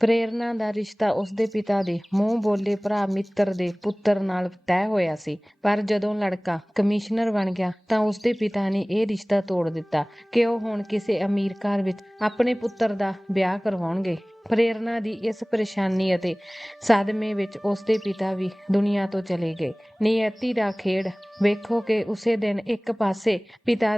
ਪ੍ਰੇਰਨਾ ਦਾ ਰਿਸ਼ਤਾ ਉਸਦੇ ਪਿਤਾ ਦੇ ਮੂੰਹ ਬੋਲੇ ਭਰਾ ਮਿੱਤਰ ਦੇ ਪੁੱਤਰ ਨਾਲ ਤੈਅ ਹੋਇਆ ਸੀ। ਪਰ ਜਦੋਂ ਲੜਕਾ ਕਮਿਸ਼ਨਰ ਬਣ ਗਿਆ ਤਾਂ ਉਸਦੇ ਪਿਤਾ ਨੇ ਇਹ ਰਿਸ਼ਤਾ ਤੋੜ ਦਿੱਤਾ ਕਿ ਉਹ ਹੁਣ ਕਿਸੇ ਅਮੀਰ ਘਰ ਵਿੱਚ ਆਪਣੇ ਪੁੱਤਰ ਦਾ ਵਿਆਹ ਕਰਵਾਉਣਗੇ। ਪ੍ਰੇਰਨਾ ਦੀ ਇਸ ਪਰੇਸ਼ਾਨੀ ਅਤੇ ਸਦਮੇ ਵਿੱਚ ਉਸਦੇ ਪਿਤਾ ਵੀ ਦੁਨੀਆ ਤੋਂ ਚਲੇ ਗਏ। ਨਿਯਤੀ ਦਾ ਖੇਡ ਵੇਖੋ ਕਿ ਉਸੇ ਦਿਨ ਇੱਕ ਪਾਸੇ ਪਿਤਾ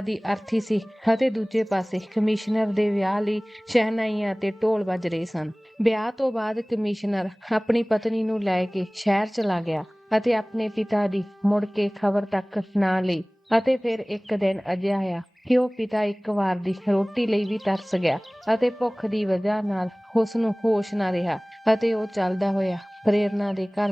ਦੀ ਅਰਥੀ ਸੀ ਅਤੇ ਦੂਜੇ ਪਾਸੇ ਕਮਿਸ਼ਨਰ ਦੇ ਵਿਆਹ ਲਈ ਸ਼ਹਿਨਾਈਆਂ ਅਤੇ ਢੋਲ ਵੱਜ ਰਹੇ ਸਨ। ਵਿਆਹ ਤੋਂ ਬਾਅਦ ਕਮਿਸ਼ਨਰ ਆਪਣੀ ਪਤਨੀ ਨੂੰ ਲੈ ਕੇ ਸ਼ਹਿਰ ਚਲਾ ਗਿਆ ਅਤੇ ਆਪਣੇ ਪਿਤਾ ਦੀ ਮੁੜ ਕੇ ਖਬਰ ਤੱਕ ਨਾ ਲਈ ਅਤੇ ਫਿਰ ਇੱਕ ਦਿਨ ਅਜਿਹਾ ਆਇਆ ਕਿ ਉਹ ਪਿਤਾ ਇੱਕ ਵਾਰ ਦੀ ਰੋਟੀ ਲਈ ਵੀ ਤਰਸ ਗਿਆ ਅਤੇ ਭੁੱਖ ਦੀ ਵਜ੍ਹਾ ਨਾਲ ਉਸ ਨੂੰ ਹੋਸ਼ ਨਾ ਰਿਹਾ ਅਤੇ ਉਹ ਚੱਲਦਾ ਹੋਇਆ ਪ੍ਰੇਰਨਾ ਦੇ ਘਰ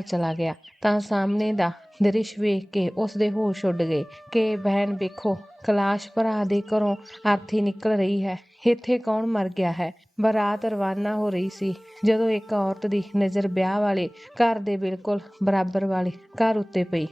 ਚਲਾ ਗਿਆ। ਤਾਂ ਸਾਹਮਣੇ ਦਾ ਦ੍ਰਿਸ਼ ਵੇਖ ਕੇ ਉਸ ਦੇ ਹੋਸ਼ ਉੱਡ ਗਏ ਕਿ ਬਹਿਨ ਵੇਖੋ, ਕਲਾਸ਼ ਭਰਾ ਦੇ ਘਰੋਂ ਆਰਥੀ ਨਿਕਲ ਰਹੀ ਹੈ। ਇੱਥੇ ਕੌਣ ਮਰ ਗਿਆ ਹੈ? ਬਰਾਤ ਰਵਾਨਾ ਹੋ ਰਹੀ ਸੀ, ਜਦੋਂ ਇੱਕ ਔਰਤ ਦੀ ਨਜ਼ਰ ਵਿਆਹ ਵਾਲੇ ਘਰ ਦੇ ਬਿਲਕੁਲ ਬਰਾਬਰ ਵਾਲੇ ਘਰ ਉੱਤੇ ਪਈ।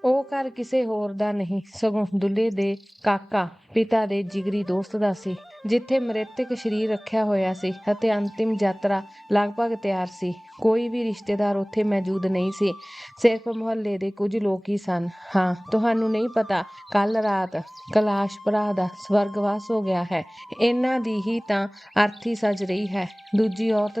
ਉਹ ਘਰ ਕਿਸੇ ਹੋਰ ਦਾ ਨਹੀਂ, ਸਗੋਂ ਦੁੱਲੇ ਦੇ ਕਾਕਾ ਪਿਤਾ ਦੇ ਜਿਗਰੀ ਦੋਸਤ ਦਾ ਸੀ, ਜਿੱਥੇ ਮ੍ਰਿਤਕ ਸ਼ਰੀਰ ਰੱਖਿਆ ਹੋਇਆ ਸੀ ਅਤੇ ਅੰਤਿਮ ਯਾਤਰਾ ਲਗਭਗ ਤਿਆਰ ਸੀ। ਕੋਈ ਵੀ ਰਿਸ਼ਤੇਦਾਰ ਉੱਥੇ ਮੌਜੂਦ ਨਹੀਂ ਸੀ, ਸਿਰਫ ਮੁਹੱਲੇ ਦੇ ਕੁਝ ਲੋਕ ਹੀ ਸਨ। ਹਾਂ, ਤੁਹਾਨੂੰ ਨਹੀਂ ਪਤਾ ਕੱਲ ਰਾਤ ਕਲਾਸ਼ ਭਰਾ ਦਾ ਸਵਰਗਵਾਸ ਹੋ ਗਿਆ ਹੈ। ਇਹਨਾਂ ਦੀ ਹੀ ਤਾਂ ਅਰਥੀ ਸਜ ਰਹੀ ਹੈ। ਦੂਜੀ ਔਰਤ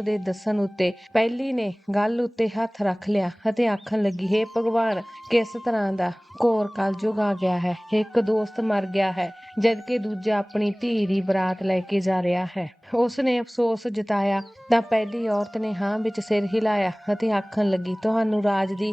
ਦੇ ਦੱਸਣ ਉੱਤੇ ਪਹਿਲੀ ਨੇ ਗੱਲ ਉੱਤੇ ਹੱਥ ਰੱਖ ਲਿਆ ਅਤੇ ਆਖਣ ਲੱਗੀ, ਹੈ ਭਗਵਾਨ, ਕਿਸ ਤਰ੍ਹਾਂ ਦਾ ਘੋਰ ਕਲਯੁਗ ਆ ਗਿਆ ਹੈ। ਇੱਕ ਦੋਸਤ ਮਰ ਗਿਆ ਹੈ। ਜਦਕਿ ਦੂਜਾ ਆਪਣੀ ਧੀ ਦੀ ਬਰਾਤ ਲੈ ਕੇ ਜਾ ਰਿਹਾ ਹੈ। ਉਸ ਨੇ ਅਫਸੋਸ ਜਤਾਇਆ ਤਾਂ ਪਹਿਲੀ ਔਰਤ ਨੇ ਹਾਂ ਵਿੱਚ ਸਿਰ ਹਿਲਾਇਆ ਅਤੇ ਆਖਣ ਲੱਗੀ, ਤੁਹਾਨੂੰ ਰਾਜ ਦੀ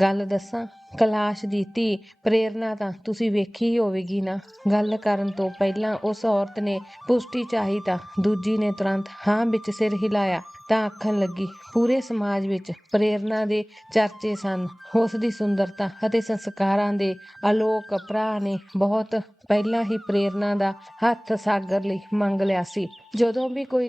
ਗੱਲ ਦੱਸਾਂ? ਕਲਾਸ਼ ਦੀ ਧੀ ਪ੍ਰੇਰਨਾ ਤਾਂ ਤੁਸੀਂ ਵੇਖੀ ਹੋਵੇਗੀ ਨਾ। ਗੱਲ ਕਰਨ ਤੋਂ ਪਹਿਲਾਂ ਉਸ ਔਰਤ ਨੇ ਪੁਸ਼ਟੀ ਚਾਹੀ ਤਾਂ ਦੂਜੀ ਨੇ ਤੁਰੰਤ ਹਾਂ ਵਿੱਚ ਸਿਰ ਹਿਲਾਇਆ ਤਾਂ ਆਖਣ ਲੱਗੀ, ਪੂਰੇ ਸਮਾਜ ਵਿੱਚ ਪ੍ਰੇਰਨਾ ਦੇ ਚਰਚੇ ਸਨ। ਉਸ ਦੀ ਸੁੰਦਰਤਾ ਅਤੇ ਸੰਸਕਾਰਾਂ ਦੇ ਅਲੋਕ ਭਰਾ ਨੇ ਬਹੁਤ ਪਹਿਲਾਂ ਹੀ ਪ੍ਰੇਰਨਾ ਦਾ ਹੱਥ ਸਾਗਰ ਲਈ ਮੰਗ ਲਿਆ ਸੀ। ਜਦੋਂ ਵੀ ਕੋਈ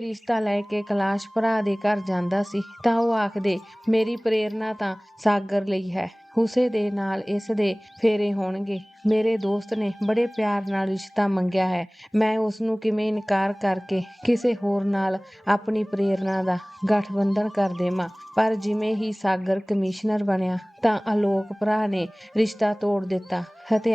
ਰਿਸ਼ਤਾ ਲੈ ਕੇ ਕਲਾਸ਼ ਭਰਾ ਦੇ ਘਰ ਜਾਂਦਾ ਸੀ ਤਾਂ ਉਹ ਆਖਦੇ, ਮੇਰੀ ਪ੍ਰੇਰਨਾ ਤਾਂ ਸਾਗਰ ਲਈ ਹੈ। ਹੁਸੇ ਦੇ ਨਾਲ ਇਸ ਦੇ ਫੇਰੇ ਹੋਣਗੇ। ਮੇਰੇ ਦੋਸਤ ਨੇ ਬੜੇ ਪਿਆਰ ਨਾਲ ਰਿਸ਼ਤਾ ਮੰਗਿਆ ਹੈ। ਮੈਂ ਉਸ ਨੂੰ ਕਿਵੇਂ ਇਨਕਾਰ ਕਰਕੇ ਕਿਸੇ ਹੋਰ ਨਾਲ ਆਪਣੀ ਪ੍ਰੇਰਨਾ ਦਾ ਗਠਬੰਧਨ ਕਰ ਦੇਵਾਂ? ਪਰ ਜਿਵੇਂ ਹੀ ਸਾਗਰ ਕਮਿਸ਼ਨਰ ਬਣਿਆ, ਤਾਂ ਅਲੋਕ ਭਰਾ ਨੇ ਰਿਸ਼ਤਾ ਤੋੜ ਦਿੱਤਾ ਅਤੇ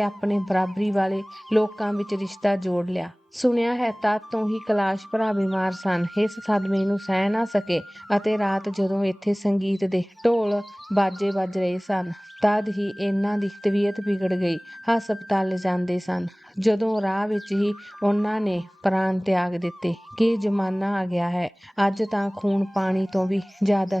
ਆਪਣੇ ਬਰਾਬਰੀ ਵਾਲੇ ਲੋਕਾਂ ਵਿੱਚ ਰਿਸ਼ਤਾ ਜੋੜ ਲਿਆ। ਸੁਣਿਆ ਹੈ ਤਦ ਤੋਂ ਹੀ ਕਲਾਸ਼ ਭਰਾ ਬਿਮਾਰ ਸਨ। ਇਸ ਸਦਮੇ ਨੂੰ ਸਹਿ ਨਾ ਸਕੇ ਅਤੇ ਰਾਤ ਜਦੋਂ ਇੱਥੇ ਸੰਗੀਤ ਦੇ ਢੋਲ ਬਾਜੇ ਵੱਜ ਰਹੇ ਸਨ, ਤਦ ਹੀ ਇਹਨਾਂ ਦੀ ਤਬੀਅਤ ਵਿਗੜ ਗਈ। ਹਸਪਤਾਲ ਜਾਂਦੇ ਸਨ। ਜਦੋਂ ਰਾਹ ਵਿੱਚ ਹੀ ਉਹਨਾਂ ਨੇ ਪ੍ਰਾਣ ਤਿਆਗ ਦਿੱਤੇ, ਕਿ ਜ਼ਮਾਨਾ ਆ ਗਿਆ ਹੈ? ਅੱਜ ਤਾਂ ਖੂਨ ਪਾਣੀ ਤੋਂ ਵੀ ਜ਼ਿਆਦਾ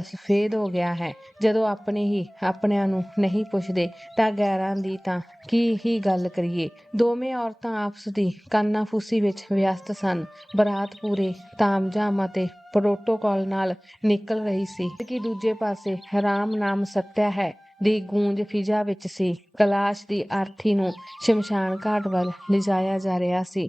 ਸਫੇਦ ਹੋ ਗਿਆ ਹੈ। ਜਦੋਂ ਆਪਣੇ ਹੀ ਆਪਣਿਆਂ ਨੂੰ ਨਹੀਂ ਪੁੱਛਦੇ ਤਾਂ ਗੈਰਾਂ ਦੀ ਤਾਂ ਕੀ ਹੀ ਗੱਲ ਕਰੀਏ? ਦੋਵੇਂ ਔਰਤਾਂ ਆਪਸ ਦੀ ਕਾਨਾਫੂਸੀ ਵਿੱਚ ਵਿਅਸਤ ਸਨ। ਬਰਾਤ ਪੂਰੇ ਤਾਮਝਾਮ ਅਤੇ ਪ੍ਰੋਟੋਕਾਲ ਨਾਲ ਨਿਕਲ ਰਹੀ ਸੀ ਕਿ ਦੂਜੇ ਪਾਸੇ ਰਾਮ ਨਾਮ ਸੱਤਿਆ ਹੈ। ਦੀ ਗੂੰਜ ਫਿਜ਼ਾ ਵਿੱਚ ਸੀ। ਕਲਾਸ਼ ਦੀ ਆਰਥੀ ਨੂੰ ਸ਼ਮਸ਼ਾਨ ਘਾਟ ਵੱਲ ਲਿਜਾਇਆ ਜਾ ਰਿਹਾ ਸੀ।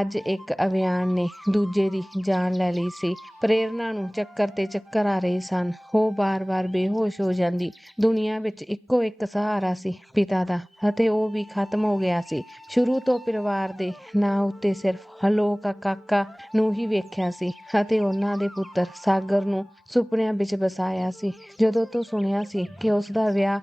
ਅੱਜ ਇੱਕ ਅਭਿਆਨ ਨੇ ਦੂਜੇ ਦੀ ਜਾਨ ਲੈ ਲਈ ਸੀ। ਪ੍ਰੇਰਨਾ ਨੂੰ ਚੱਕਰ ਤੇ ਚੱਕਰ ਆ ਰਹੇ ਸਨ। ਉਹ ਬਾਰ-ਬਾਰ ਬੇਹੋਸ਼ ਹੋ ਜਾਂਦੀ। ਦੁਨੀਆ ਵਿੱਚ ਇੱਕੋ ਇੱਕ ਸਹਾਰਾ ਸੀ ਪਿਤਾ ਦਾ ਅਤੇ ਉਹ ਵੀ ਖਤਮ ਹੋ ਗਿਆ ਸੀ। ਸ਼ੁਰੂ ਤੋਂ ਪਰਿਵਾਰ ਦੇ ਨਾਂ ਉੱਤੇ ਸਿਰਫ ਹਲੋਕ ਕਾਕਾ ਨੂੰ ਹੀ ਵੇਖਿਆ ਸੀ ਅਤੇ ਉਹਨਾਂ ਦੇ ਪੁੱਤਰ ਸਾਗਰ ਨੂੰ ਸੁਪਨਿਆਂ ਵਿੱਚ ਵਸਾਇਆ ਸੀ। ਜਦੋਂ ਤੋਂ ਸੁਣਿਆ ਸੀ ਕਿ ਉਸ ਦਾ ਵਿਆਹ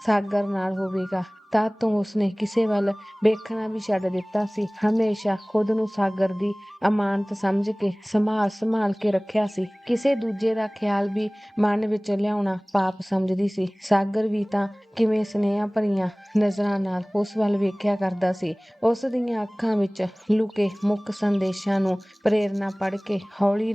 ਸਾਗਰ ਨਾਲ ਹੋਵੇਗਾ। ਤਦ ਤੋਂ ਉਸਨੇ ਕਿਸੇ ਵੱਲ ਵੇਖਣਾ ਵੀ ਛੱਡ ਦਿੱਤਾ ਸੀ। ਹਮੇਸ਼ਾ ਖੁਦ ਨੂੰ ਸਾਗਰ ਦੀ ਅਮਾਨਤ ਸਮਝ ਕੇ ਸੰਭਾਲ ਸੰਭਾਲ ਕੇ ਰੱਖਿਆ ਸੀ। ਕਿਸੇ ਦੂਜੇ ਦਾ ਖਿਆਲ ਵੀ ਮਨ ਵਿੱਚ ਲਿਆਉਣਾ ਪਾਪ ਸਮਝਦੀ ਸੀ। ਸਾਗਰ ਵੀ ਤਾਂ ਕਿਵੇਂ ਸਨੇਹਾਂ ਭਰੀਆਂ ਨਜ਼ਰਾਂ ਨਾਲ ਉਸ ਵੱਲ ਵੇਖਿਆ ਕਰਦਾ ਸੀ। ਉਸ ਦੀਆਂ ਅੱਖਾਂ ਵਿੱਚ ਲੁਕੇ ਮੁੱਖ ਸੰਦੇਸ਼ਾਂ ਨੂੰ ਪ੍ਰੇਰਨਾ ਪੜ੍ਹ ਕੇ ਹੌਲੀ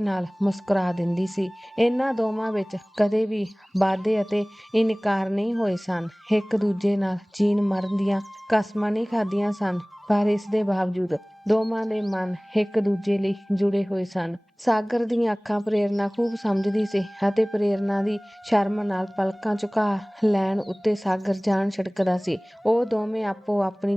ਨਾਲ ਮੁਸਕਰਾ ਦਿੰਦੀ ਸੀ। ਇਹਨਾਂ ਦੋਵਾਂ ਵਿੱਚ ਕਦੇ ਵੀ ਵਾਅਦੇ ਅਤੇ ਇਨਕਾਰ ਨਹੀਂ ਹੋਏ ਸਨ। ਇੱਕ ਦੂਜੇ ਨਾਲ ਜੀਣ ਮਰਨ ਦੀਆਂ ਕਸਮਾਂ ਨਹੀਂ ਖਾਧੀਆਂ ਸਨ, ਪਰ ਇਸ ਦੇ ਬਾਵਜੂਦ ਦੋਵਾਂ ਦੇ ਮਨ ਇੱਕ ਦੂਜੇ ਲਈ ਜੁੜੇ ਹੋਏ ਸਨ। ਸਾਗਰ ਦੀਆਂ ਅੱਖਾਂ ਪ੍ਰੇਰਨਾ ਖੂਬ ਸਮਝਦੀ ਸੀ ਅਤੇ ਪ੍ਰੇਰਨਾ ਦੀ ਸ਼ਰਮ ਨਾਲ ਪਲਕਾਂ ਝੁਕਾ ਲੈਣ ਉੱਤੇ ਸਾਗਰ ਜਾਨ ਛਿੜਕਦਾ ਸੀ। ਉਹ ਦੋਵੇਂ ਆਪੋ ਆਪਣੀ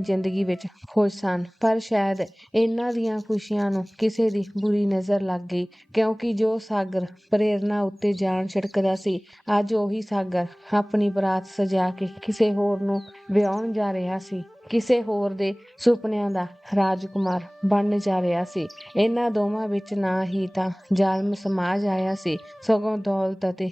ਜ਼ਿੰਦਗੀ ਵਿੱਚ ਖੁਸ਼ ਸਨ, ਪਰ ਸ਼ਾਇਦ ਇਹਨਾਂ ਦੀਆਂ ਖੁਸ਼ੀਆਂ ਨੂੰ ਕਿਸੇ ਦੀ ਬੁਰੀ ਨਜ਼ਰ ਲੱਗ ਗਈ, ਕਿਉਂਕਿ ਜੋ ਸਾਗਰ ਪ੍ਰੇਰਨਾ ਉੱਤੇ ਜਾਨ ਛਿੜਕਦਾ ਸੀ, ਅੱਜ ਉਹੀ ਸਾਗਰ ਆਪਣੀ ਬਰਾਤ ਸਜਾ ਕੇ ਕਿਸੇ ਹੋਰ ਨੂੰ ਵਿਆਹਣ ਜਾ ਰਿਹਾ ਸੀ। ਕਿਸੇ ਹੋਰ ਦੇ ਸੁਪਨਿਆਂ ਦਾ ਰਾਜਕੁਮਾਰ ਬਣਨ ਜਾ ਰਿਹਾ ਸੀ। ਇਹਨਾਂ ਦੋਵਾਂ ਵਿੱਚ ਨਾ ਹੀ ਤਾਂ ਜ਼ਾਲਮ ਸਮਾਜ ਆਇਆ ਸੀ। ਸਗੋਂ ਦੌਲਤ ਅਤੇ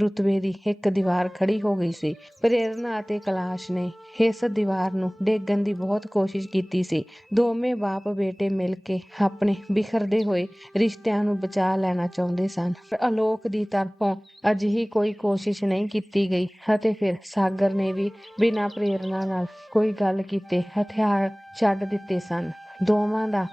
ਰੁਤਬੇ ਦੀ ਇੱਕ ਦੀਵਾਰ ਖੜੀ ਹੋ ਗਈ ਸੀ। ਪ੍ਰੇਰਨਾ ਅਤੇ ਕਲਾਸ਼ ਨੇ ਇਸ ਦੀਵਾਰ ਨੂੰ ਡੇਗਣ ਦੀ ਬਹੁਤ ਕੋਸ਼ਿਸ਼ ਕੀਤੀ ਸੀ। ਦੋਵੇਂ ਬਾਪ ਬੇਟੇ ਮਿਲ ਕੇ ਆਪਣੇ ਬਿਖਰਦੇ ਹੋਏ ਰਿਸ਼ਤਿਆਂ ਨੂੰ ਬਚਾ ਲੈਣਾ ਚਾਹੁੰਦੇ ਸਨ। ਪਰ ਆਲੋਕ ਦੀ ਤਰਫੋਂ ਅਜਿਹੀ ਕੋਈ ਕੋਸ਼ਿਸ਼ ਨਹੀਂ ਕੀਤੀ ਗਈ ਅਤੇ ਫਿਰ ਸਾਗਰ ਨੇ ਵੀ ਬਿਨਾਂ ਪ੍ਰੇਰਨਾ ਨਾਲ ਕੋਈ ਗੱਲ ਕੀਤੇ ਹਥਿਆਰ ਛੱਡ ਦਿੱਤੇ ਸਨ। ਦੋਵਾਂ ਦਾ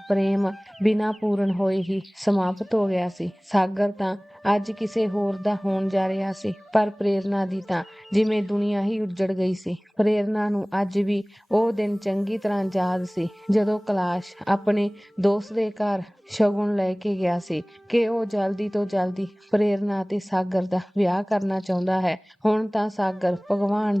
ਪ੍ਰੇਮ ਬਿਨਾਂ ਪੂਰਨ ਹੋਏ ਹੀ ਸਮਾਪਤ ਹੋ ਗਿਆ ਸੀ। ਸਾਗਰ ਤਾਂ ਅੱਜ ਕਿਸੇ ਹੋਰ ਦਾ ਹੋਣ ਜਾ ਰਿਹਾ ਸੀ, ਪਰ ਪ੍ਰੇਰਨਾ ਦੀ ਤਾਂ ਜਿਵੇਂ ਦੁਨੀਆ ਹੀ ਉੱਜੜ ਗਈ ਸੀ। ਪ੍ਰੇਰਨਾ ਨੂੰ ਅੱਜ ਵੀ ਉਹ ਦਿਨ ਚੰਗੀ ਤਰ੍ਹਾਂ ਯਾਦ ਸੀ, ਜਦੋਂ ਕਲਾਸ਼ ਆਪਣੇ ਦੋਸਤ ਦੇ ਘਰ ਸ਼ਗੁਨ ਲੈ ਕੇ ਗਿਆ ਸੀ ਕਿ ਉਹ ਜਲਦੀ ਤੋਂ ਜਲਦੀ ਪ੍ਰੇਰਨਾ ਅਤੇ ਸਾਗਰ ਦਾ ਵਿਆਹ ਕਰਨਾ ਚਾਹੁੰਦਾ ਹੈ। ਹੁਣ ਤਾਂ ਸਾਗਰ ਭਗਵਾਨ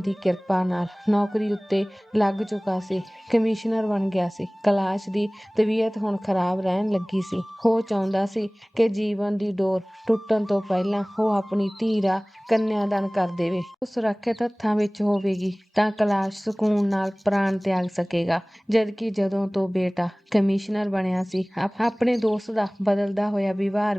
ਦੀ ਕਿਰਪਾ ਨਾਲ ਨੌਕਰੀ ਉੱਤੇ ਲੱਗ ਚੁੱਕਾ ਸੀ। ਕਮਿਸ਼ਨਰ ਬਣ ਗਿਆ ਸੀ। ਕਲਾਸ਼ ਦੀ ਤਬੀਅਤ ਹੁਣ ਖਰਾਬ ਰਹਿਣ ਲੱਗੀ ਸੀ। ਉਹ ਚਾਹੁੰਦਾ ਸੀ ਕਿ ਜੀਵਨ ਦੀ ਡੋਰ ਟੁੱਟਣ ਤੋਂ ਪਹਿਲਾਂ ਉਹ ਆਪਣੀ ਧੀ ਦਾ ਕੰਨਿਆਦਾਨ ਕਰ ਦੇਵੇ। ਉਹ ਸੁਰੱਖਿਅਤ ਹੱਥਾਂ ਵਿੱਚ ਹੋਵੇਗੀ ਤਾਂ ਕਲਾਸ਼ ਸਕੂਨ ਨਾਲ ਪ੍ਰਾਣ ਤਿਆਗ ਸਕੇਗਾ। ਜਦਕਿ ਜਦੋਂ ਤੋਂ ਬੇਟਾ ਕਮਿਸ਼ਨਰ ਬਣਿਆ ਸੀ ਆਪਣੇ ਦੋਸਤ ਦਾ ਬਦਲਦਾ ਹੋਇਆ ਵਿਵਹਾਰ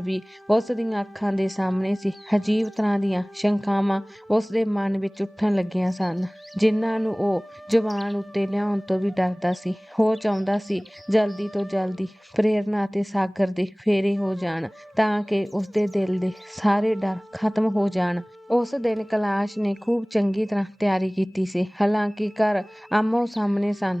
ਵੀ ਉਸ ਦੀਆਂ ਅੱਖਾਂ ਦੇ ਸਾਹਮਣੇ ਸੀ। ਅਜੀਬ ਤਰ੍ਹਾਂ ਦੀਆਂ ਸ਼ੰਕਾਵਾਂ ਉਸ ਦੇ ਮਨ ਵਿੱਚ ਉੱਠਣ ਲੱਗੀਆਂ ਸਨ, ਜਿਨ੍ਹਾਂ ਨੂੰ ਉਹ ਜ਼ੁਬਾਨ ਉੱਤੇ ਲਿਆਉਣ ਤੋਂ ਵੀ ਡਰਦਾ ਸੀ। ਉਹ ਚਾਹੁੰਦਾ ਸੀ ਜਲਦੀ ਤੋਂ ਜਲਦੀ ਪ੍ਰੇਰਨਾ ਅਤੇ ਸਾਗਰ ਦੇ ਫੇਰੇ ਹੋ ਜਾਣ ਤਾਂ ਕਿ ਉਸ ਦੇ ਦਿਲ ਦੇ ਸਾਰੇ ਡਰ ਖਤਮ ਹੋ ਜਾਣ। ਉਸ ਦਿਨ ਕਲਾਸ਼ ਨੇ ਖੂਬ ਚੰਗੀ ਤਰ੍ਹਾਂ ਤਿਆਰੀ ਕੀਤੀ ਸੀ। ਹਾਲਾਂਕਿ ਘਰ ਆਮੋ ਸਾਹਮਣੇ ਸਨ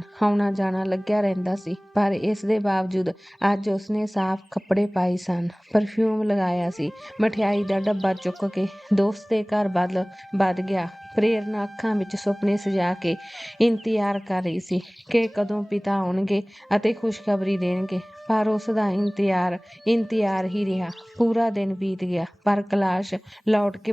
ਆਉਣਾ ਜਾਣਾ ਲੱਗਿਆ ਰਹਿੰਦਾ ਸੀ, ਪਰ ਇਸ ਦੇ ਬਾਵਜੂਦ ਅੱਜ ਉਸਨੇ ਸਾਫ਼ ਕੱਪੜੇ ਪਾਏ ਸਨ ਪਰਫਿਊਮ ਲਗਾਇਆ ਸੀ, ਮਠਿਆਈ ਦਾ ਡੱਬਾ ਚੁੱਕ ਕੇ ਦੋਸਤ ਦੇ ਘਰ ਵੱਲ ਵੱਧ ਗਿਆ। ਪ੍ਰੇਰਨਾ ਅੱਖਾਂ ਵਿੱਚ ਸੁਪਨੇ ਸਜਾ ਕੇ ਇੰਤਜ਼ਾਰ ਕਰ ਰਹੀ ਸੀ ਕਿ ਕਦੋਂ ਪਿਤਾ ਆਉਣਗੇ ਅਤੇ ਖੁਸ਼ਖਬਰੀ ਦੇਣਗੇ। ਪਰ ਉਸ ਦਾ ਇੰਤਜ਼ਾਰ ਇੰਤਜ਼ਾਰ ਹੀ ਰਿਹਾ। ਪੂਰਾ ਦਿਨ ਬੀਤ ਗਿਆ, ਪਰ ਕਲਾਸ਼ ਲੌਟ ਕੇ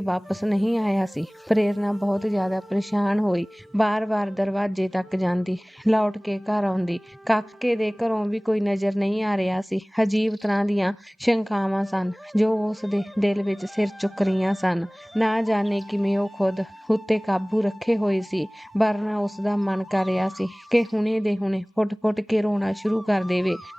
ਵਾਪਸ ਨਹੀਂ ਆਇਆ ਸੀ। ਪ੍ਰੇਰਨਾ ਬਹੁਤ ਜ਼ਿਆਦਾ ਪਰੇਸ਼ਾਨ ਹੋਈ। ਬਾਰ-ਬਾਰ ਦਰਵਾਜ਼ੇ ਤੱਕ ਜਾਂਦੀ, ਲੌਟ ਕੇ ਘਰ ਆਉਂਦੀ। ਕਾਕੇ ਦੇ ਘਰੋਂ ਵੀ ਕੋਈ ਨਜ਼ਰ ਨਹੀਂ ਆ ਰਿਹਾ ਸੀ। ਅਜੀਬ ਤਰ੍ਹਾਂ ਦੀਆਂ ਸ਼ੰਕਾਵਾਂ ਸਨ ਜੋ ਉਸ ਦੇ ਦਿਲ ਵਿੱਚ ਸਿਰ ਚੁੱਕ ਰਹੀਆਂ ਸਨ। ਨਾ ਜਾਣੇ ਕਿਵੇਂ ਉਹ ਖੁਦ ਉੱਤੇ ਕਾਬੂ ਰੱਖੇ ਹੋਏ ਸੀ। ਵਰਨਾ ਉਸ ਦਾ ਮਨ ਕਰ ਰਿਹਾ ਸੀ ਕਿ ਹੁਣੇ ਦੇ ਹੁਣੇ ਫੁੱਟ-ਫੁੱਟ ਕੇ ਰੋਣਾ ਸ਼ੁਰੂ ਕਰ ਦੇਵੇ।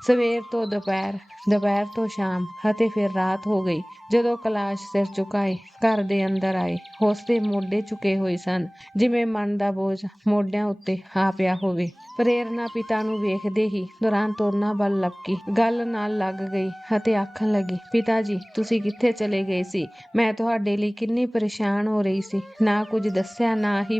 ਸਵੇਰ ਤੋਂ ਦੁਪਹਿਰ ਦੁਪਹਿਰ ਤੋਂ ਸ਼ਾਮ ਅਤੇ ਫਿਰ ਰਾਤ ਹੋ ਗਈ। ਜਦੋਂ ਕਲਾਸ਼ ਸਿਰ ਝੁਕਾਏ, ਘਰ ਦੇ ਅੰਦਰ ਆਏ ਉਸ ਦੇ ਮੋਢੇ ਝੁਕੇ ਹੋਏ ਸਨ। ਜਿਵੇਂ ਮਨ ਦਾ ਬੋਝ ਮੋਢਿਆਂ ਉੱਤੇ ਆ ਪਿਆ ਹੋਵੇ। ਪ੍ਰੇਰਨਾ ਪਿਤਾ ਨੂੰ ਵੇਖਦੇ ਹੀ ਦੌਰਾਨ ਤੋਰਨਾ ਵੱਲ ਲਪਕੀ ਗੱਲ ਨਾਲ ਲੱਗ ਗਈ ਅਤੇ ਆਖਣ ਲੱਗੀ, ਪਿਤਾ ਜੀ, ਤੁਸੀਂ ਕਿੱਥੇ ਚਲੇ ਗਏ ਸੀ? ਮੈਂ ਤੁਹਾਡੇ ਲਈ ਕਿੰਨੀ ਪਰੇਸ਼ਾਨ ਹੋ ਰਹੀ ਸੀ। ਨਾ ਕੁਝ ਦੱਸਿਆ, ਨਾ ਹੀ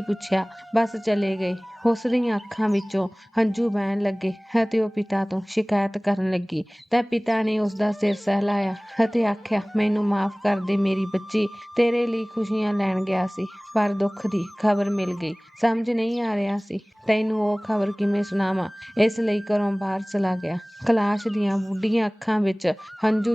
ਪੁੱਛਿਆ। ਬਸ ਚਲੇ ਗਏ। ਉਸ ਦੀਆਂ ਅੱਖਾਂ ਵਿੱਚੋਂ ਹੰਝੂ ਵਹਿਣ ਲੱਗੇ ਅਤੇ ਉਹ ਪਿਤਾ ਤੋਂ ਸ਼ਿਕਾਇਤ ਕਰਨ ਲੱਗੀ। ਤਾਂ ਪਿਤਾ ਨੇ ਉਸ ਦਾ ਸਿਰ ਸਹਿਲਾਇਆ ਅਤੇ ਆਖਿਆ, ਮੈਨੂੰ ਮਾਫ ਕਰ ਦੇ ਮੇਰੀ ਬੱਚੀ, ਤੇਰੇ ਲਈ ਖੁਸ਼ੀਆਂ ਲੈਣ ਗਿਆ ਸੀ, ਪਰ ਦੁੱਖ ਦੀ ਖਬਰ ਮਿਲ ਗਈ। ਸਮਝ ਨਹੀਂ ਆ ਰਿਹਾ ਸੀ, ਤੈਨੂੰ ਉਹ ਖਬਰ ਕਿਵੇਂ ਸੁਣਾਵਾਂ? ਇਸ ਲਈ ਘਰੋਂ ਬਾਹਰ ਚਲਾ ਗਿਆ। ਕਲਾਸ਼ ਦੀਆਂ ਬੁੱਢੀਆਂ ਅੱਖਾਂ ਵਿੱਚ ਹੰਝੂ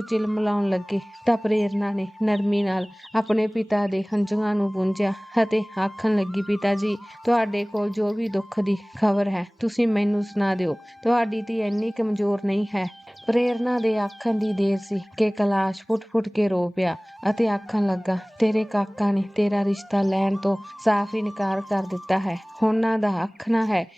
ਚਿਲਮਲਾਉਣ ਲੱਗੇ ਤਾਂ ਪ੍ਰੇਰਨਾ ਨੇ ਨਰਮੀ ਨਾਲ ਆਪਣੇ ਪਿਤਾ ਦੇ ਹੰਝੂਆਂ ਨੂੰ ਪੂੰਝਿਆ ਅਤੇ ਆਖਣ ਲੱਗੀ, ਪਿਤਾ ਜੀ, ਤੁਹਾਡੇ ਕੋਲ ਜੋ ਵੀ ਦੁੱਖ ਦੀ ਖਬਰ ਹੈ। ਤੁਸੀਂ ਮੈਨੂੰ ਸੁਣਾ ਦਿਓ ਤੁਹਾਡੀ ਧੀ ਇੰਨੀ ਕਮਜ਼ੋਰ ਨਹੀਂ ਹੈ। ਪ੍ਰੇਰਨਾ ਦੇ ਆਖਣ ਦੀ ਦੇਰ ਸੀ ਕਿ ਕਲਾਸ਼ ਫੁੱਟ-ਫੁੱਟ ਕੇ ਰੋ ਪਿਆ ਅਤੇ ਆਖਣ ਲੱਗਾ, ਤੇਰੇ ਕਾਕਾ ਨੇ ਤੇਰਾ ਰਿਸ਼ਤਾ ਲੈਣ ਤੋਂ ਸਾਫ਼ ਇਨਕਾਰ ਕਰ ਦਿੱਤਾ ਹੈ। ਉਹਨਾਂ ਦਾ ਆਖਣਾ ਹੈ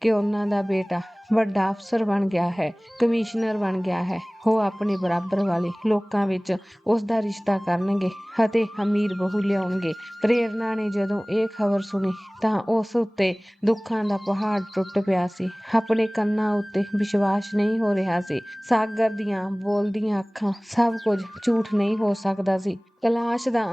ਕਿ ਉਹਨਾਂ ਦਾ ਬੇਟਾ ਵੱਡਾ ਅਫਸਰ ਬਣ ਗਿਆ ਹੈ, ਕਮਿਸ਼ਨਰ ਬਣ ਗਿਆ ਹੈ। ਉਹ ਆਪਣੇ ਬਰਾਬਰ ਵਾਲੇ ਲੋਕਾਂ ਵਿੱਚ ਉਸ ਦਾ ਰਿਸ਼ਤਾ ਕਰਨਗੇ ਅਤੇ ਅਮੀਰ ਬਹੂ ਲਿਆਉਣਗੇ। ਪ੍ਰੇਰਨਾ ਨੇ ਜਦੋਂ ਇਹ ਖਬਰ ਸੁਣੀ ਤਾਂ ਉਸ ਉੱਤੇ ਦੁੱਖਾਂ ਦਾ ਪਹਾੜ ਟੁੱਟ ਪਿਆ ਸੀ। ਆਪਣੇ ਕੰਨਾਂ ਉੱਤੇ ਵਿਸ਼ਵਾਸ ਨਹੀਂ ਹੋ ਰਿਹਾ ਸੀ। ਸਾਗਰ ਦੀਆਂ ਬੋਲਦੀਆਂ ਅੱਖਾਂ ਸਭ ਕੁਝ ਝੂਠ ਨਹੀਂ ਹੋ ਸਕਦਾ ਸੀ। ਕਲਾਸ਼ ਦਾ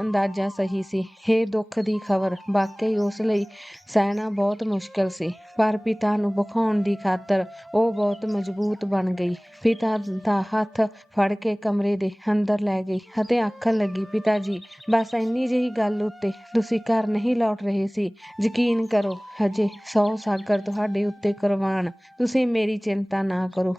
ਅੰਦਾਜ਼ਾ ਸਹੀ ਸੀ। ਇਹ ਦੁੱਖ ਦੀ ਖਬਰ, ਵਾਕਈ ਉਸ ਲਈ ਸਹਿਣਾ ਬਹੁਤ ਮੁਸ਼ਕਿਲ ਸੀ। ਪਰ ਪਿਤਾ ਨੂੰ ਵਿਖਾਉਣ ਦੀ ਖਾਤਰ ਉਹ ਬਹੁਤ ਮਜ਼ਬੂਤ ਬਣ ਗਈ। ਪਿਤਾ ਦਾ ਹੱਥ ਫੜ ਕੇ ਕਮਰੇ ਦੇ ਅੰਦਰ ਲੈ ਗਈ ਅਤੇ ਆਖਣ ਲੱਗੀ, ਪਿਤਾ ਜੀ, ਬਸ ਇੰਨੀ ਜਿਹੀ ਗੱਲ ਉੱਤੇ ਤੁਸੀਂ ਘਰ ਨਹੀਂ ਲੌਟ ਰਹੇ ਸੀ। ਯਕੀਨ ਕਰੋ, ਹਜੇ ਸੌ ਸਾਗਰ ਤੁਹਾਡੇ ਉੱਤੇ ਕੁਰਬਾਨ। ਤੁਸੀਂ ਮੇਰੀ ਚਿੰਤਾ ਨਾ ਕਰੋ।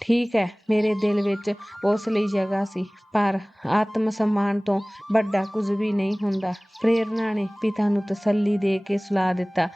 ਠੀਕ ਹੈ, ਮੇਰੇ ਦਿਲ ਵਿੱਚ ਉਸ ਲਈ ਜਗ੍ਹਾ ਸੀ। ਪਰ ਆਤਮ ਸਨਮਾਨ ਤੋਂ ਵੱਡਾ ਕੁਝ ਵੀ ਨਹੀਂ ਹੁੰਦਾ। ਪ੍ਰੇਰਨਾ ਨੇ ਪਿਤਾ ਨੂੰ ਤਸੱਲੀ ਦੇ ਕੇ ਸੁਲਾ ਦਿੱਤਾ,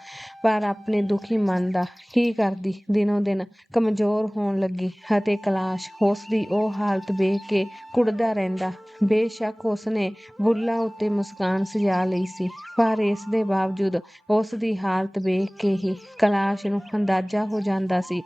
ਪਰ ਆਪਣੇ ਦੁਖੀ ਮਨ ਦਾ ਕੀ ਕਰਦੀ? ਦਿਨੋਂ ਦਿਨ ਕਮਜ਼ੋਰ ਹੋਣ ਲੱਗੀ ਅਤੇ ਕਲਾਸ਼ ਉਸ ਦੀ ਉਹ ਹਾਲਤ ਵੇਖ ਕੇ ਕੁੜਦਾ ਰਹਿੰਦਾ। ਬੇਸ਼ੱਕ ਉਸਨੇ ਬੁੱਲਾਂ ਉੱਤੇ ਮੁਸਕਾਨ ਸਜਾ ਲਈ ਸੀ, ਪਰ ਇਸ ਦੇ ਬਾਵਜੂਦ ਉਸ ਦੀ ਹਾਲਤ ਵੇਖ ਕੇ ਹੀ ਕਲਾਸ਼ ਨੂੰ ਅੰਦਾਜ਼ਾ ਹੋ ਜਾਂਦਾ ਸੀ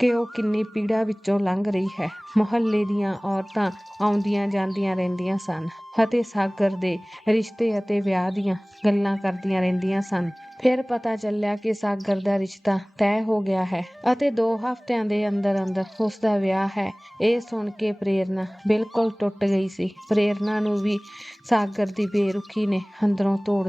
ਕਿ ਉਹ ਕਿੰਨੀ ਪੀੜਾ ਵਿੱਚੋਂ ਲੰਘ ਰਹੀ ਹੈ। ਮੁਹੱਲੇ ਦੀਆਂ ਔਰਤਾਂ ਆਉਂਦੀਆਂ ਜਾਂਦੀਆਂ ਰਹਿੰਦੀਆਂ ਸਨ ਅਤੇ ਸਾਗਰ ਦੇ ਰਿਸ਼ਤੇ ਅਤੇ ਵਿਆਹ ਦੀਆਂ ਗੱਲਾਂ ਕਰਦੀਆਂ ਰਹਿੰਦੀਆਂ ਸਨ। ਫਿਰ ਪਤਾ ਚੱਲਿਆ ਕਿ ਸਾਗਰ ਦਾ ਰਿਸ਼ਤਾ ਤੈਅ ਹੋ ਗਿਆ ਹੈ ਅਤੇ 2 ਹਫ਼ਤਿਆਂ ਦੇ ਅੰਦਰ ਅੰਦਰ ਉਸ ਦਾ ਵਿਆਹ ਹੈ। ਇਹ ਸੁਣ ਕੇ ਪ੍ਰੇਰਨਾ ਬਿਲਕੁਲ ਟੁੱਟ ਗਈ ਸੀ। ਪ੍ਰੇਰਨਾ ਨੂੰ ਵੀ ਸਾਗਰ ਦੀ ਬੇਰੁਖੀ ਨੇ ਅੰਦਰੋਂ ਤੋੜ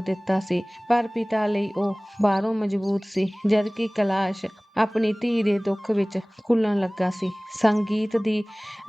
ਦਿੱਤਾ ਸੀ। ਪਰ ਪਿਤਾ ਲਈ ਉਹ ਬਾਹਰੋਂ ਮਜ਼ਬੂਤ ਸੀ, ਜਦਕਿ ਕਲਾਸ਼ ਆਪਣੀ ਧੀ ਦੇ ਦੁੱਖ ਵਿੱਚ ਘੁਲਣ ਲੱਗਾ ਸੀ। ਸੰਗੀਤ ਦੀ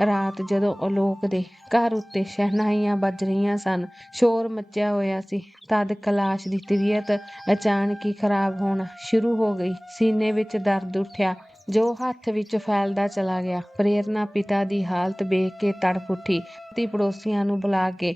ਰਾਤ ਜਦੋਂ ਅਲੋਕ ਦੇ ਘਰ ਉੱਤੇ ਸ਼ਹਿਨਾਈਆਂ ਵੱਜ ਰਹੀਆਂ ਸਨ, ਸ਼ੋਰ ਮੱਚਿਆ ਹੋਇਆ ਸੀ। ਤਦ ਕਲਾਸ਼ ਦੀ ਤਬੀਅਤ ਅਚਾਨਕ ਹੀ ਖਰਾਬ ਹੋਣਾ ਸ਼ੁਰੂ ਹੋ ਗਈ। ਸੀਨੇ ਵਿੱਚ ਦਰਦ ਉੱਠਿਆ, ਜੋ ਹੱਥ ਵਿੱਚ ਫੈਲਦਾ ਚਲਾ ਗਿਆ। ਪ੍ਰੇਰਨਾ ਪਿਤਾ ਦੀ ਹਾਲਤ ਵੇਖ ਕੇ ਤੜਪ ਉੱਠੀ। ਤੇ ਪੜੋਸੀਆਂ ਨੂੰ ਬੁਲਾ ਕੇ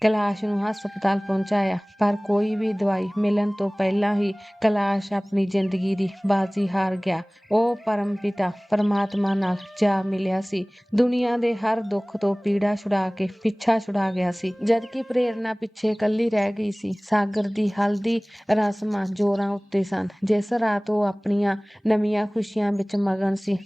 ਕੈਲਾਸ਼ ਨੂੰ ਹਸਪਤਾਲ ਪਹੁੰਚਾਇਆ। ਪਰ ਕੋਈ ਵੀ ਦਵਾਈ ਮਿਲਣ ਤੋਂ ਪਹਿਲਾਂ ਹੀ ਕੈਲਾਸ਼ ਆਪਣੀ ਜ਼ਿੰਦਗੀ ਦੀ ਬਾਜ਼ੀ ਹਾਰ ਗਿਆ। ਉਹ ਪਰਮ ਪਿਤਾ ਪਰਮਾਤਮਾ ਨਾਲ ਜਾ ਮਿਲਿਆ ਸੀ। ਦੁਨੀਆ ਦੇ ਹਰ ਦੁੱਖ ਤੋਂ ਪੀੜਾ ਛੁਡਾ ਕੇ ਪਿੱਛਾ ਛੁਡਾ ਗਿਆ ਸੀ। ਜਦਕਿ ਪ੍ਰੇਰਨਾ ਪਿੱਛੇ ਇਕੱਲੀ ਰਹਿ ਗਈ ਸੀ, ਸਾਗਰ ਦੀ ਹਲਦੀ ਰਸਮਾਂ ਜੋਰਾਂ ਉੱਤੇ ਸਨ। ਜਿਸ ਰਾਤ ਉਹ ਆਪਣੀਆਂ ਨਵੀਆਂ ਖੁਸ਼ੀਆਂ ਵਿੱਚ ਮਗਨ ਸੀ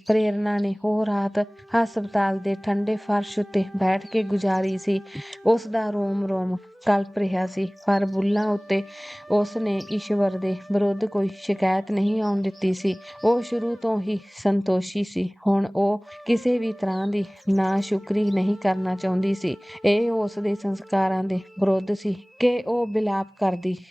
ਪ੍ਰੇਰਨਾ ਨੇ ਉਹ ਰਾਤ ਹਸਪਤਾਲ ਦੇ ਠੰਡੇ ਫਰਸ਼ ਉੱਤੇ ਬੈਠ ਕੇ ਗੁਜ਼ਾਰੀ ਸੀ। ਉਸ ਦਾ ਰੋਮ ਰੋਮ ਕਲਪ ਰਿਹਾ ਸੀ, ਪਰ ਬੁੱਲਾਂ ਉੱਤੇ ਉਸ ਨੇ ਈਸ਼ਵਰ ਦੇ ਵਿਰੁੱਧ ਕੋਈ ਸ਼ਿਕਾਇਤ ਨਹੀਂ ਆਉਣ ਦਿੱਤੀ ਸੀ। ਉਹ ਸ਼ੁਰੂ ਤੋਂ ਹੀ ਸੰਤੋਸ਼ੀ ਸੀ। ਹੁਣ ਉਹ ਕਿਸੇ ਵੀ ਤਰ੍ਹਾਂ ਦੀ ਨਾ ਸ਼ੁਕਰੀ ਨਹੀਂ ਕਰਨਾ ਚਾਹੁੰਦੀ ਸੀ। ਇਹ ਉਸ ਦੇ ਸੰਸਕਾਰਾਂ ਦੇ ਵਿਰੁੱਧ ਸੀ ਕਿ ਉਹ ਬਿਲਾਪ ਕਰਦੀ।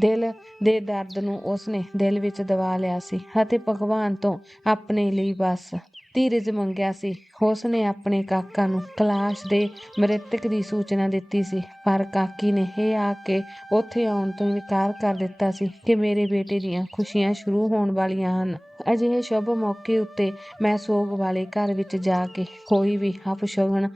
ਦਿਲ ਦੇ ਦਰਦ ਨੂੰ ਉਸਨੇ ਦਿਲ ਵਿੱਚ ਦਬਾ ਲਿਆ ਸੀ ਅਤੇ ਭਗਵਾਨ ਤੋਂ ਆਪਣੇ ਲਈ ਬਸ ਧੀਰਜ ਮੰਗਿਆ ਸੀ। ਉਸਨੇ ਆਪਣੇ ਕਾਕਾ ਨੂੰ ਕਲਾਸ਼ ਦੇ ਮ੍ਰਿਤਕ ਦੀ ਸੂਚਨਾ ਦਿੱਤੀ ਸੀ। ਪਰ ਕਾਕੀ ਨੇ ਇਹ ਆ ਕੇ ਉੱਥੇ ਆਉਣ ਤੋਂ ਇਨਕਾਰ ਕਰ ਦਿੱਤਾ ਸੀ ਕਿ ਮੇਰੇ ਬੇਟੇ ਦੀਆਂ ਖੁਸ਼ੀਆਂ ਸ਼ੁਰੂ ਹੋਣ ਵਾਲੀਆਂ ਹਨ। ਅਜਿਹੇ ਸ਼ੁਭ ਮੌਕੇ ਉੱਤੇ ਮੈਂ ਸੋਗ ਵਾਲੇ ਘਰ ਵਿੱਚ ਜਾ ਕੇ ਕੋਈ ਵੀ ਅਪਸ਼ਗਨ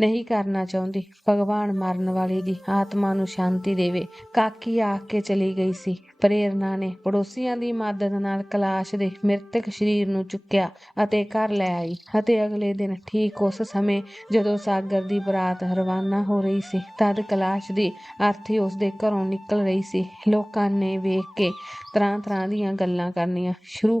ਨਹੀਂ ਕਰਨਾ ਚਾਹੁੰਦੀ। ਭਗਵਾਨ ਮਰਨ ਵਾਲੇ ਦੀ ਆਤਮਾ ਨੂੰ ਸ਼ਾਂਤੀ ਦੇਵੇ, ਕਾਕੀ ਆ ਕੇ ਚਲੀ ਗਈ ਸੀ। ਪ੍ਰੇਰਨਾ ਨੇ ਪੜੋਸੀਆਂ ਦੀ ਮਦਦ ਨਾਲ ਕਲਾਸ਼ ਦੇ ਮ੍ਰਿਤਕ ਸਰੀਰ ਨੂੰ ਚੁੱਕਿਆ ਅਤੇ ਘਰ ਲੈ ਆਈ ਅਤੇ ਅਗਲੇ ਦਿਨ ਠੀਕ ਉਸ ਸਮੇਂ ਜਦੋਂ ਸਾਗਰ ਦੀ ਬਰਾਤ ਰਵਾਨਾ ਹੋ ਰਹੀ ਸੀ, ਤਦ ਕਲਾਸ਼ ਦੀ ਅਰਥੀ ਉਸ ਦੇ ਘਰੋਂ ਨਿਕਲ ਰਹੀ ਸੀ। ਲੋਕਾਂ ਨੇ ਵੇਖ ਕੇ ਤਰ੍ਹਾਂ ਤਰ੍ਹਾਂ ਦੀਆਂ ਗੱਲਾਂ ਕਰਨੀਆਂ ਸ਼ੁਰੂ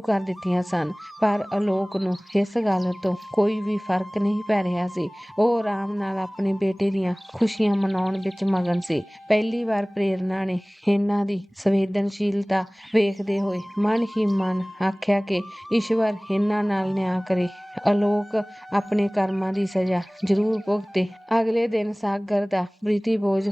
ਕਰ ਦਿੱਤੀਆਂ ਸਨ, ਪਰ ਅਲੋਕ ਨੂੰ ਇਸ ਗੱਲ ਤੋਂ ਕੋਈ ਵੀ ਫ਼ਰਕ ਨਹੀਂ ਪੈ ਰਿਹਾ ਸੀ। ਉਹ ਆਰਾਮ ਨਾਲ ਆਪਣੇ ਬੇਟੇ ਦੀਆਂ ਖੁਸ਼ੀਆਂ ਮਨਾਉਣ ਵਿੱਚ ਮਗਨ ਸੀ। ਪਹਿਲੀ ਵਾਰ ਪ੍ਰੇਰਨਾ ਨੇ ਇਹਨਾਂ ਦੀ ਸੰਵੇਦਨਸ਼ੀਲਤਾ ਵੇਖਦੇ ਹੋਏ ਮਨ ਹੀ ਮਨ ਆਖਿਆ ਕਿ ਈਸ਼ਵਰ ਇਹਨਾਂ ਨਾਲ ਨਿਆਂ ਕਰੇ। ਅਲੋਕ ਆਪਣੇ ਕਰਮਾਂ ਦੀ ਸਜ਼ਾ ਜ਼ਰੂਰ ਭੁਗਤੇ। ਅਗਲੇ ਦਿਨ ਸਾਗਰ ਦਾ ਪ੍ਰੀਤੀ ਭੋਜ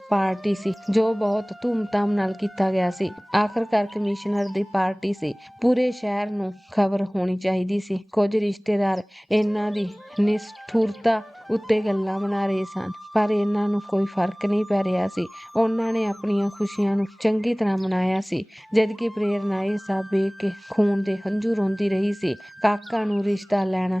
ਪਾਰਟੀ ਸੀ, ਜੋ ਬਹੁਤ ਧੂਮਧਾਮ ਨਾਲ ਕੀਤਾ ਗਿਆ ਸੀ। ਆਖਰਕਾਰ ਕਮਿਸ਼ਨਰ ਦੀ ਪਾਰਟੀ ਸੀ। ਪੂਰੇ ਸ਼ਹਿਰ ਨੂੰ ਖਬਰ ਹੋਣੀ ਚਾਹੀਦੀ ਸੀ। ਕੁਝ ਰਿਸ਼ਤੇਦਾਰ ਇਹਨਾਂ ਦੀ ਨਿਸ਼ਠੁਰਤਾ ਉੱਤੇ ਗੱਲਾਂ ਬਣਾ ਰਹੇ ਸਨ, ਪਰ ਇਹਨਾਂ ਨੂੰ ਕੋਈ ਫ਼ਰਕ ਨਹੀਂ ਪੈ ਰਿਹਾ ਸੀ। ਉਹਨਾਂ ਨੇ ਆਪਣੀਆਂ ਖੁਸ਼ੀਆਂ ਨੂੰ ਚੰਗੀ ਤਰ੍ਹਾਂ ਮਨਾਇਆ ਸੀ, ਜਦਕਿ ਪ੍ਰੇਰਨਾ ਇਹ ਸਭ ਵੇਖ ਕੇ ਖੂਨ ਦੇ ਹੰਝੂ ਰੋਂਦੀ ਰਹੀ ਸੀ। ਕਾਕਾ ਨੂੰ ਰਿਸ਼ਤਾ ਲੈਣਾ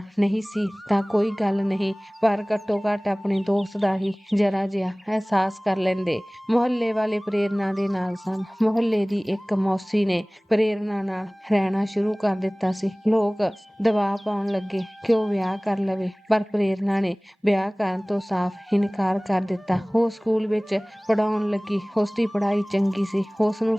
ਨਹੀਂ ਸੀ ਤਾਂ ਕੋਈ ਗੱਲ ਨਹੀਂ, ਪਰ ਘੱਟੋ ਘੱਟ ਆਪਣੇ ਦੋਸਤ ਦਾ ਹੀ ਜਰਾ ਜਿਹਾ ਅਹਿਸਾਸ ਕਰ ਲੈਂਦੇ। ਮੁਹੱਲੇ ਵਾਲੇ ਪ੍ਰੇਰਨਾ ਦੇ ਨਾਲ ਸਨ। ਮੁਹੱਲੇ ਦੀ ਇੱਕ ਮੌਸੀ ਨੇ ਪ੍ਰੇਰਨਾ ਨਾਲ ਰਹਿਣਾ ਸ਼ੁਰੂ ਕਰ ਦਿੱਤਾ ਸੀ। ਲੋਕ ਦਬਾਅ ਪਾਉਣ ਲੱਗੇ ਕਿ ਉਹ ਵਿਆਹ ਕਰ ਲਵੇ? ਪਰ ਪ੍ਰੇਰਨਾ ਨੇ ਵਿਆਹ ਕਰਨ ਤੋਂ ਸਾਫ਼ ਇਨਕਾਰ ਕਰ ਦਿੱਤਾ। ਉਹ ਸਕੂਲ ਵਿੱਚ ਪੜਾਉਣ ਲੱਗੀ। ਉਸ ਦੀ ਪੜ੍ਹਾਈ ਚੰਗੀ ਸੀ। ਉਸ ਨੂੰ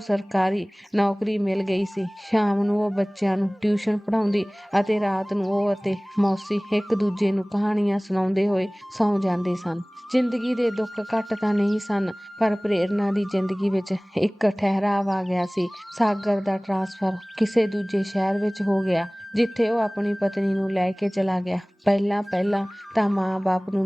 ਸਰਕਾਰੀ ਨੌਕਰੀ ਮਿਲ ਗਈ ਸੀ। ਸ਼ਾਮ ਨੂੰ ਉਹ ਬੱਚਿਆਂ ਨੂੰ ਟਿਊਸ਼ਨ ਪੜਾਉਂਦੀ ਅਤੇ ਰਾਤ ਨੂੰ ਉਹ ਅਤੇ ਮੌਸੀ ਇੱਕ ਦੂਜੇ ਨੂੰ ਕਹਾਣੀਆਂ ਸੁਣਾਉਂਦੇ ਹੋਏ ਸੌਂ ਜਾਂਦੇ ਸਨ। ਜ਼ਿੰਦਗੀ ਦੇ ਦੁੱਖ ਘੱਟ ਤਾਂ ਨਹੀਂ ਸਨ, ਪਰ ਪ੍ਰੇਰਨਾ ਦੀ ਜ਼ਿੰਦਗੀ ਵਿੱਚ ਇੱਕ ਠਹਿਰਾਵ ਆ ਗਿਆ ਸੀ। ਸਾਗਰ ਦਾ ਟ੍ਰਾਂਸਫਰ ਕਿਸੇ ਦੂਜੇ ਸ਼ਹਿਰ ਵਿੱਚ ਹੋ ਗਿਆ, ਜਿੱਥੇ ਉਹ ਆਪਣੀ ਪਤਨੀ ਨੂੰ ਲੈ ਕੇ ਚਲਾ ਗਿਆ। ਪਹਿਲਾਂ ਪਹਿਲਾਂ ਤਾਂ ਮਾਂ-ਬਾਪ ਨੂੰ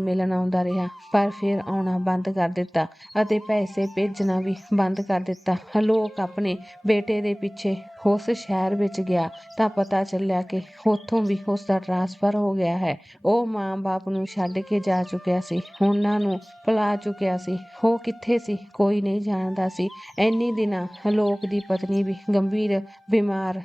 ਮਿਲਣ ਆਉਂਦਾ ਰਿਹਾ, ਪਰ ਫਿਰ ਆਉਣਾ ਬੰਦ ਕਰ ਦਿੱਤਾ ਅਤੇ ਪੈਸੇ ਭੇਜਣਾ ਵੀ ਬੰਦ ਕਰ ਦਿੱਤਾ। ਲੋਕ ਆਪਣੇ ਬੇਟੇ ਦੇ ਪਿੱਛੇ ਉਸ ਸ਼ਹਿਰ ਵਿੱਚ ਗਿਆ ਤਾਂ ਪਤਾ ਚੱਲਿਆ ਕਿ ਉੱਥੋਂ ਵੀ ਉਸ ਦਾ ਟਰਾਂਸਫਰ ਹੋ ਗਿਆ ਹੈ। ਉਹ ਮਾਂ-ਬਾਪ ਨੂੰ ਛੱਡ ਕੇ ਜਾ ਚੁੱਕਿਆ ਸੀ, ਉਹਨਾਂ ਨੂੰ ਭੁਲਾ ਚੁੱਕਿਆ ਸੀ। ਉਹ ਕਿੱਥੇ ਸੀ? ਕੋਈ ਨਹੀਂ ਜਾਣਦਾ ਸੀ। ਇੰਨੀ ਦਿਨਾਂ ਲੋਕ ਦੀ ਪਤਨੀ ਵੀ ਗੰਭੀਰ ਬਿਮਾਰ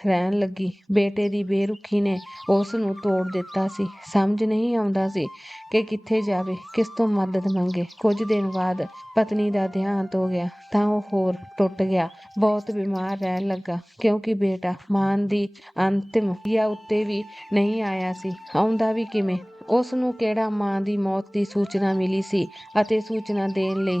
ਰਹਿਣ ਲੱਗੀ। ਬੇਟੇ ਦੀ ਬੇਰੁਖੀ ਨੇ ਉਸ ਨੂੰ ਤੋੜ ਦਿੱਤਾ ਸੀ। ਸਮਝ ਨਹੀਂ ਆਉਂਦਾ ਸੀ ਕਿ ਕਿੱਥੇ ਜਾਵੇ, ਕਿਸ ਤੋਂ ਮਦਦ ਮੰਗੇ। ਕੁਝ ਦਿਨ ਬਾਅਦ ਪਤਨੀ ਦਾ ਦੇਹਾਂਤ ਹੋ ਗਿਆ ਤਾਂ ਉਹ ਹੋਰ ਟੁੱਟ ਗਿਆ। ਬਹੁਤ ਬਿਮਾਰ ਰਹਿਣ ਲੱਗਾ ਕਿਉਂਕਿ ਬੇਟਾ ਮਾਂ ਦੀ ਅੰਤਿਮ ਕਿਰਿਆ ਉੱਤੇ ਵੀ ਨਹੀਂ ਆਇਆ ਸੀ। ਆਉਂਦਾ ਵੀ ਕਿਵੇਂ? ਉਸ ਨੂੰ ਕਿਹੜਾ ਮਾਂ ਦੀ ਮੌਤ ਦੀ ਸੂਚਨਾ ਮਿਲੀ ਸੀ ਅਤੇ ਸੂਚਨਾ ਦੇਣ ਲਈ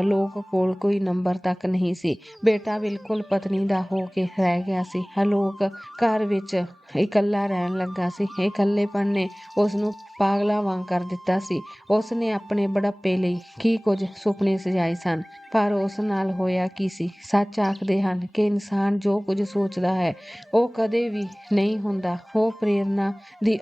ਅਲੋਕ ਕੋਲ ਕੋਈ ਨੰਬਰ ਤੱਕ ਨਹੀਂ ਸੀ। ਬੇਟਾ ਬਿਲਕੁਲ ਪਤਨੀ ਦਾ ਹੋ ਕੇ ਰਹਿ ਗਿਆ ਸੀ। ਅਲੋਕ ਘਰ ਵਿੱਚ ਇਕੱਲਾ ਰਹਿਣ ਲੱਗਾ ਸੀ। ਇਕੱਲੇਪਣ ਨੇ ਉਸ ਨੂੰ ਪਾਗਲਾ ਵਾਂਗ ਕਰ ਦਿੱਤਾ ਸੀ। ਉਸ ਨੇ ਆਪਣੇ ਬੜਾਪੇ ਲਈ ਕੀ ਕੁਝ ਸੁਪਨੇ ਸਜਾਏ ਸਨ, ਪਰ ਉਸ ਨਾਲ ਹੋਇਆ ਕੀ ਸੀ? ਸੱਚ ਆਖਦੇ ਹਨ ਕਿ ਇਨਸਾਨ ਜੋ ਕੁਝ ਸੋਚਦਾ ਹੈ, ਉਹ ਕਦੇ ਵੀ ਨਹੀਂ ਹੁੰਦਾ। ਉਹ ਪ੍ਰੇਰਨਾ ਦੀ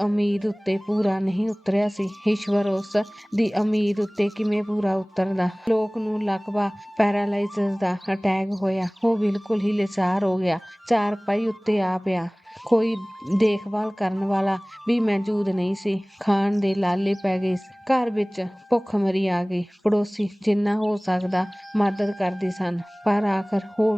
ਉਮੀਦ ਉੱਤੇ ਪੂਰਾ ਨਹੀਂ ਉਤਰਿਆ ਸੀ। ਈਸ਼ਵਰ ਉਸ ਦੀ ਉਮੀਦ ਉੱਤੇ ਕਿਵੇਂ ਪੂਰਾ ਉਤਰਦਾ? ਲੋਕ ਨੂੰ ਲਕਵਾ ਪੈਰਾਲਾਈਸਿਸ ਦਾ ਅਟੈਕ ਹੋਇਆ। ਉਹ ਬਿਲਕੁਲ ਹੀ ਲਾਚਾਰ ਹੋ ਗਿਆ। ਚਾਰ ਪਾਈ ਉੱਤੇ ਆ ਪਿਆ। ਕੋਈ ਦੇਖਭਾਲ ਕਰਨ ਵਾਲਾ ਵੀ ਮੌਜੂਦ ਨਹੀਂ ਸੀ। ਖਾਣ ਦੇ ਲਾਲੇ ਪੈ ਗਏ ਘਰ ਵਿੱਚ ਭੁੱਖਮਰੀ ਆ ਗਈ। ਪੜੋਸੀ ਜਿੰਨਾ ਹੋ ਸਕਦਾ ਮਦਦ ਕਰਦੇ ਸਨ, ਪਰ ਆਖਰ ਉਹ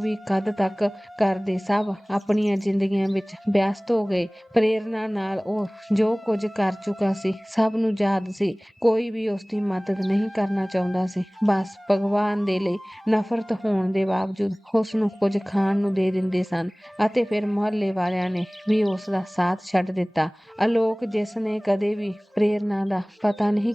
ਵੀ ਕਦ ਤੱਕ ਕਰਦੇ? ਸਭ ਆਪਣੀਆਂ ਜ਼ਿੰਦਗੀਆਂ ਵਿੱਚ ਵਿਅਸਤ ਹੋ ਗਏ। ਪ੍ਰੇਰਨਾ ਨਾਲ ਉਹ ਜੋ ਕੁਝ ਕਰ ਚੁੱਕਾ ਸੀ, ਸਭ ਨੂੰ ਯਾਦ ਸੀ। ਕੋਈ ਵੀ ਉਸ ਦੀ ਮਦਦ ਨਹੀਂ ਕਰਨਾ ਚਾਹੁੰਦਾ ਸੀ। ਬਸ ਭਗਵਾਨ ਦੇ ਲਈ ਨਫ਼ਰਤ ਹੋਣ ਦੇ ਬਾਵਜੂਦ ਉਸ ਨੂੰ ਕੁਝ ਖਾਣ ਨੂੰ ਦੇ ਦਿੰਦੇ ਸਨ ਅਤੇ ਫਿਰ ਮੁਹੱਲੇ ਵਾਲਿਆਂ ਨੇ ਵੀ ਉਸ ਦਾ ਸਾਥ ਛੱਡ ਦਿੱਤਾ। ਅਲੋਕ ਜਿਸ ਨੇ ਕਦੇ ਵੀ ਪ੍ਰੇਰਨਾ ਦਾ ਪਤਾ ਨਹੀਂ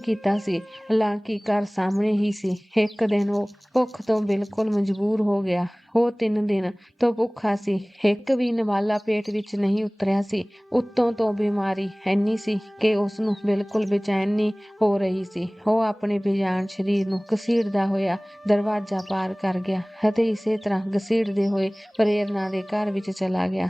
ਕੀਤਾ ਸੀ, ਹਾਲਾਂਕਿ ਘਰ ਸਾਹਮਣੇ ਹੀ ਸੀ। ਇੱਕ ਦਿਨ ਉਹ ਭੁੱਖ ਤੋਂ ਬਿਲਕੁਲ ਮਜਬੂਰ ਹੋ ਗਿਆ। ਉਹ ਤਿੰਨ ਦਿਨ ਤੋਂ ਭੁੱਖਾ ਸੀ। ਇੱਕ ਵੀ ਨਵਾਲਾ ਪੇਟ ਵਿੱਚ ਨਹੀਂ ਉਤਰਿਆ ਸੀ। ਉੱਤੋਂ ਤੋਂ ਬਿਮਾਰੀ ਐਨੀ ਸੀ ਕਿ ਉਸ ਨੂੰ ਬਿਲਕੁਲ ਬੇਚੈਨੀ ਹੋ ਰਹੀ ਸੀ। ਉਹ ਆਪਣੇ ਬੇਜਾਨ ਸਰੀਰ ਨੂੰ ਘਸੀੜਦਾ ਹੋਇਆ ਦਰਵਾਜ਼ਾ ਪਾਰ ਕਰ ਗਿਆ ਅਤੇ ਇਸੇ ਤਰ੍ਹਾਂ ਘਸੀੜਦੇ ਹੋਏ ਪ੍ਰੇਰਨਾ ਦੇ ਘਰ ਵਿੱਚ ਚਲਾ ਗਿਆ।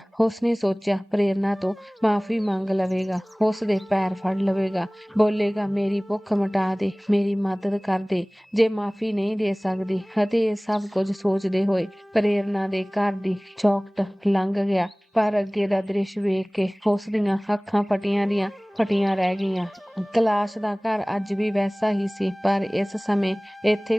ਉਸਨੇ ਸੋਚਿਆ, ਪ੍ਰੇਰਨਾ ਤੋਂ ਮਾਫੀ ਮੰਗ ਲਵੇਗਾ ਉਸ ਦੇ ਪੈਰ ਫੜ ਲਵੇਗਾ। ਬੋਲੇਗਾ, ਮੇਰੀ ਭੁੱਖ ਮਿਟਾ ਦੇ, ਮੇਰੀ ਮਦਦ ਕਰ ਦੇ। ਜੇ ਮਾਫੀ ਨਹੀਂ ਦੇ ਸਕਦੀ ਅਤੇ ਇਹ ਸਭ ਕੁਝ ਸੋਚਦੇ ਹੋਏ ਪ੍ਰੇਰਨਾ ਦੇ ਘਰ ਦੀ ਚੌਕਟ ਲੰਘ ਗਿਆ। ਪਰ ਅੱਗੇ ਦਾ ਦ੍ਰਿਸ਼ ਵੇਖ ਕੇ ਉਸ ਦੀਆਂ ਅੱਖਾਂ ਫਟੀਆਂ ਦੀਆਂ ਫਟੀਆਂ ਰਹਿ ਗਈਆਂ। ਕਲਾਸ਼ ਦਾ ਘਰ ਅੱਜ ਵੀ ਵੈਸਾ ਹੀ ਸੀ, ਪਰ ਇਸ ਸਮੇਂ ਇੱਥੇ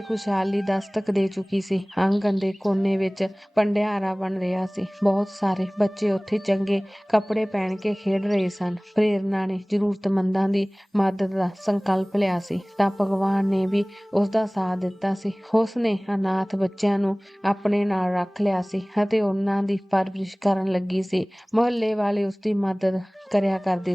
ਖੁਸ਼ਹਾਲੀ ਦਸਤਕ ਦੇ ਚੁੱਕੀ ਸੀ। ਆਂਗਨ ਦੇ ਕੋਨੇ ਵਿੱਚ ਪੰਡਿਆਰਾ ਬਣ ਰਿਹਾ ਸੀ। ਬਹੁਤ ਸਾਰੇ ਬੱਚੇ ਉੱਥੇ ਚੰਗੇ ਕੱਪੜੇ ਪਹਿਨ ਕੇ ਖੇਡ ਰਹੇ ਸਨ। ਪ੍ਰੇਰਨਾ ਨੇ ਜ਼ਰੂਰਤਮੰਦਾਂ ਦੀ ਮਦਦ ਦਾ ਸੰਕਲਪ ਲਿਆ ਸੀ। ਤਾਂ ਭਗਵਾਨ ਨੇ ਵੀ ਉਸ ਦਾ ਸਾਥ ਦਿੱਤਾ ਸੀ। ਉਸ ਨੇ ਅਨਾਥ ਬੱਚਿਆਂ ਨੂੰ ਆਪਣੇ ਨਾਲ ਰੱਖ ਲਿਆ ਸੀ ਅਤੇ ਉਹਨਾਂ ਦੀ ਪਰਵਰਿਸ਼ ਕਰਨ ਲੱਗੀ ਸੀ। ਮੁਹੱਲੇ ਵਾਲੇ ਉਸ ਦੀ ਮਦਦ ਕਰਿਆ ਕਰਦੇ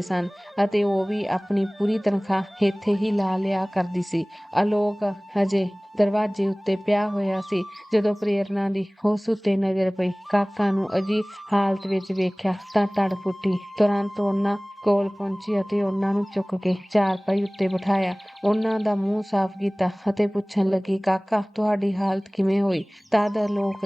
ਸਨ ਅਤੇ ਉਹ ਵੀ ਆਪਣੀ ਪੂਰੀ ਤਨਖਾਹ ਇੱਥੇ ਹੀ ਲਾ ਲਿਆ ਕਰਦੀ ਸੀ। ਆਲੋਕ ਹਜੇ ਦਰਵਾਜ਼ੇ ਉੱਤੇ ਪਿਆ ਹੋਇਆ ਸੀ। ਜਦੋਂ ਪ੍ਰੇਰਨਾ ਦੀ ਉਸ ਉੱਤੇ ਨਜ਼ਰ ਪਈ, ਕਾਕਾ ਨੂੰ ਅਜੀ ਹਾਲਤ ਵਿੱਚ ਵੇਖਿਆ ਤਾਂ ਤੜ ਫੁੱਟੀ ਤੁਰੰਤ ਉਹਨਾਂ ਕੋਲ ਪਹੁੰਚੀ ਅਤੇ ਉਹਨਾਂ ਨੂੰ ਚੁੱਕ ਕੇ ਚਾਰਪਾਈ ਉੱਤੇ ਬਿਠਾਇਆ। ਉਹਨਾਂ ਦਾ ਮੂੰਹ ਸਾਫ਼ ਕੀਤਾ ਅਤੇ ਪੁੱਛਣ ਲੱਗੀ, ਕਾਕਾ, ਤੁਹਾਡੀ ਹਾਲਤ ਕਿਵੇਂ ਹੋਈ? ਤਦ ਲੋਕ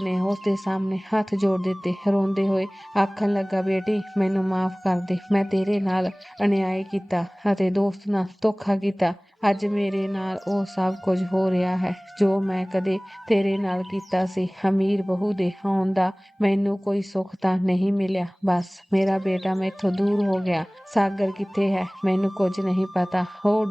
ਨੇ ਉਸ ਦੇ ਸਾਹਮਣੇ ਹੱਥ ਜੋੜ ਦਿੱਤੇ। ਰੋਂਦੇ ਹੋਏ ਆਖਣ ਲੱਗਾ, ਬੇਟੀ, ਮੈਨੂੰ ਮਾਫ ਕਰ ਦੇ। ਮੈਂ ਤੇਰੇ ਨਾਲ ਅਨਿਆਏ ਕੀਤਾ ਅਤੇ ਦੋਸਤ ਨਾਲ ਧੋਖਾ ਕੀਤਾ। ਅੱਜ ਮੇਰੇ ਨਾਲ ਉਹ ਸਭ ਕੁਝ ਹੋ ਰਿਹਾ ਹੈ, ਜੋ ਮੈਂ ਕਦੇ ਤੇਰੇ ਨਾਲ ਕੀਤਾ ਸੀ। ਅਮੀਰ ਬਹੂ ਦੇ ਹੋਣ ਦਾ ਮੈਨੂੰ ਕੋਈ ਸੁੱਖ ਤਾਂ ਨਹੀਂ ਮਿਲਿਆ। ਬਸ ਮੇਰਾ ਬੇਟਾ ਮੈਥੋਂ ਦੂਰ ਹੋ ਗਿਆ। ਸਾਗਰ ਕਿੱਥੇ ਹੈ? ਮੈਨੂੰ ਕੁਝ ਨਹੀਂ ਪਤਾ। ਉਹ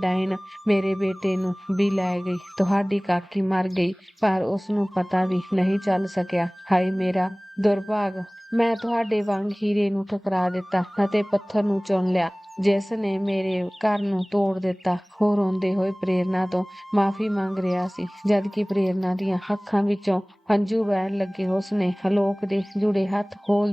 ਡਾਇਨ, ਮੇਰੇ ਬੇਟੇ ਨੂੰ ਵੀ ਲੈ ਗਈ। ਤੁਹਾਡੀ ਕਾਕੀ ਮਰ ਗਈ, ਪਰ ਉਸ ਨੂੰ ਪਤਾ ਵੀ ਨਹੀਂ ਚੱਲ ਸਕਿਆ। ਹਾਏ ਮੇਰਾ ਦੁਰਭਾਗ, ਮੈਂ ਤੁਹਾਡੇ ਵਾਂਗ ਹੀਰੇ ਨੂੰ ਠਕਰਾ ਦਿੱਤਾ ਅਤੇ ਪੱਥਰ ਨੂੰ ਚੁਣ ਲਿਆ। ਜਿਸ ਨੇ ਮੇਰੇ ਘਰ ਨੂੰ ਤੋੜ ਦਿੱਤਾ ਉਹ ਰੋਂਦੇ ਹੋਏ ਪ੍ਰੇਰਨਾ ਤੋਂ ਮਾਫੀ ਮੰਗ ਰਿਹਾ ਸੀ ਜਦ ਕਿ ਪ੍ਰੇਰਨਾ ਦੀਆਂ ਅੱਖਾਂ ਵਿੱਚੋਂ ਹੰਝੂ ਵਹਿਣ ਲੱਗੇ ਉਸਨੇ ਹਲੋਕ ਦੇ ਜੁੜੇ ਹੱਥ ਖੋਲ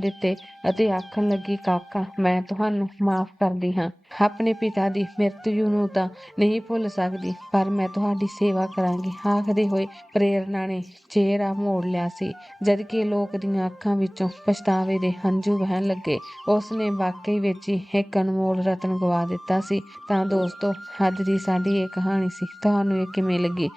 ਦਿੱਤੇ ਅਤੇ ਆਖਣ ਲੱਗੀ, ਕਾਕਾ, ਮੈਂ ਤੁਹਾਨੂੰ ਮਾਫ ਕਰਦੀ ਹਾਂ। ਆਪਣੇ ਪਿਤਾ ਦੀ ਮ੍ਰਿਤੂ ਨੂੰ ਤਾਂ ਨਹੀਂ ਭੁੱਲ ਸਕਦੀ, ਪਰ ਮੈਂ ਤੁਹਾਡੀ ਸੇਵਾ ਕਰਾਂਗੀ। ਆਖਦੇ ਹੋਏ ਪ੍ਰੇਰਨਾ ਨੇ ਚਿਹਰਾ ਮੋੜ ਲਿਆ ਸੀ। ਜਦ ਕਿ ਲੋਕ ਦੀਆਂ ਅੱਖਾਂ ਵਿੱਚੋਂ ਪਛਤਾਵੇ ਦੇ ਹੰਝੂ ਵਹਿਣ ਲੱਗੇ, ਉਸਨੇ ਵਾਕਈ ਵਿੱਚ ਹੀ ਇੱਕ ਅਨਮੋਲ ਰਤਨ ਗਵਾ ਦਿੱਤਾ ਸੀ। ਤਾਂ ਦੋਸਤੋ, ਅੱਜ ਦੀ ਸਾਡੀ ਇਹ ਕਹਾਣੀ ਸੀ। ਤੁਹਾਨੂੰ ਇਹ ਕਿਵੇਂ ਲੱਗੀ?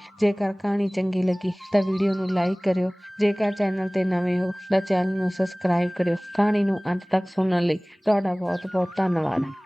ਜੇਕਰ ਕਹਾਣੀ ਚੰਗੀ ਲੱਗੀ, ਤਾਂ ਵੀਡੀਓ ਨੂੰ ਲਾਈਕ ਕਰਿਓ ਕਰਿਓ ਜੇਕਰ ਚੈਨਲ ਤੇ ਨਵੇਂ ਹੋ ਤਾਂ ਚੈਨਲ ਨੂੰ ਸਬਸਕ੍ਰਾਈਬ ਕਰਿਓ। ਕਹਾਣੀ ਨੂੰ ਅੰਤ ਤੱਕ ਸੁਣਨ ਲਈ ਤੁਹਾਡਾ ਬਹੁਤ ਬਹੁਤ ਧੰਨਵਾਦ।